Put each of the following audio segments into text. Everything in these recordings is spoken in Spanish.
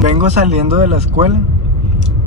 Vengo saliendo de la escuela.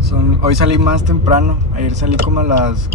Son, hoy salí más temprano. Ayer salí como a las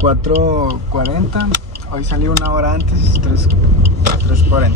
4.40. Hoy salí una hora antes, 3.40.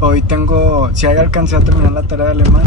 Hoy tengo, si hay alcancé a terminar la tarea de alemán,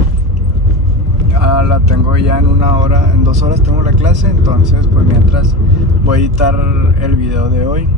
la tengo ya en una hora, en dos horas tengo la clase, entonces pues mientras voy a editar el video de hoy.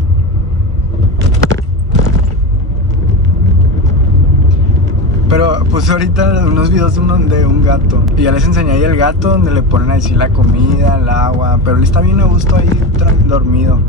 Pero puse ahorita unos videos de, de un gato. Y ya les enseñé ahí el gato donde le ponen ahí la comida, el agua. Pero él está bien a gusto ahí dormido.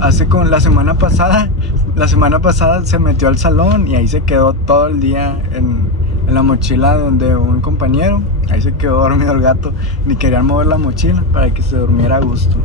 Hace con la semana pasada, la semana pasada se metió al salón y ahí se quedó todo el día en, en la mochila de un compañero. Ahí se quedó dormido el gato. Ni querían mover la mochila para que se durmiera a gusto.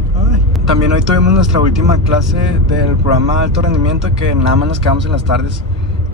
También hoy tuvimos nuestra última clase del programa Alto Rendimiento que nada más nos quedamos en las tardes.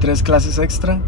Tres clases extra.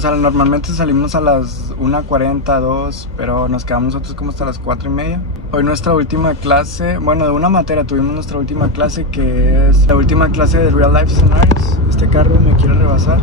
O sea, normalmente salimos a las 1.40, 2, pero nos quedamos nosotros como hasta las 4 y media. Hoy nuestra última clase, bueno, de una materia tuvimos nuestra última clase que es la última clase de Real Life Scenarios. Este carro me quiere rebasar.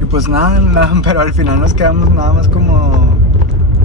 Y pues nada, nada, pero al final nos quedamos nada más como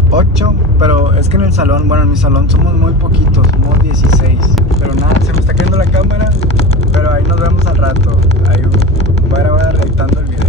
8, pero es que en el salón, bueno, en mi salón somos muy poquitos, somos 16. Pero nada, se me está cayendo la cámara, pero ahí nos vemos al rato. Ahí voy a editando el video.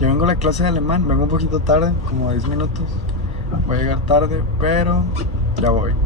Ya vengo a la clase de alemán, vengo un poquito tarde, como 10 minutos. Voy a llegar tarde, pero ya voy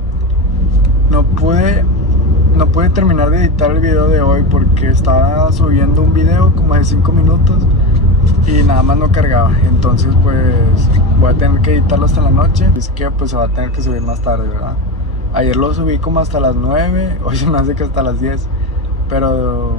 no pude no pude terminar de editar el video de hoy porque estaba subiendo un video como de 5 minutos y nada más no cargaba. Entonces pues voy a tener que editarlo hasta la noche. Es que pues se va a tener que subir más tarde verdad ayer lo subí como hasta las 9 hoy se me hace que hasta las 10 pero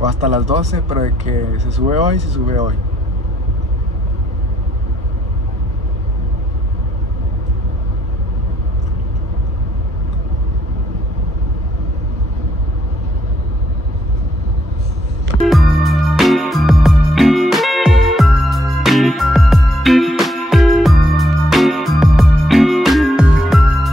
o hasta las 12 pero de que se sube hoy se sube hoy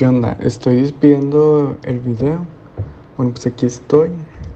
¿Qué onda? Estoy despidiendo el video. Bueno, pues aquí estoy.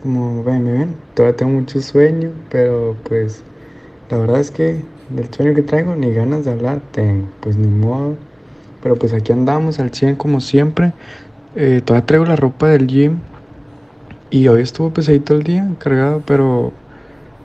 Como ven, ven. Todavía tengo mucho sueño, pero pues la verdad es que del sueño que traigo ni ganas de hablar tengo. Pues ni modo. Pero pues aquí andamos al 100 como siempre. Eh, todavía traigo la ropa del gym. Y hoy estuvo pesadito el día, cargado, pero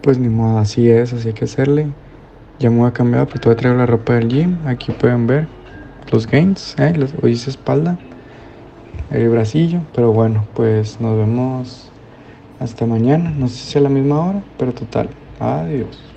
pues ni modo, así es, así hay que hacerle. Ya me voy a cambiar, pero todavía traigo la ropa del gym. Aquí pueden ver los gains, ¿eh? hoy hice espalda, el bracillo, pero bueno, pues nos vemos hasta mañana, no sé si a la misma hora, pero total, adiós.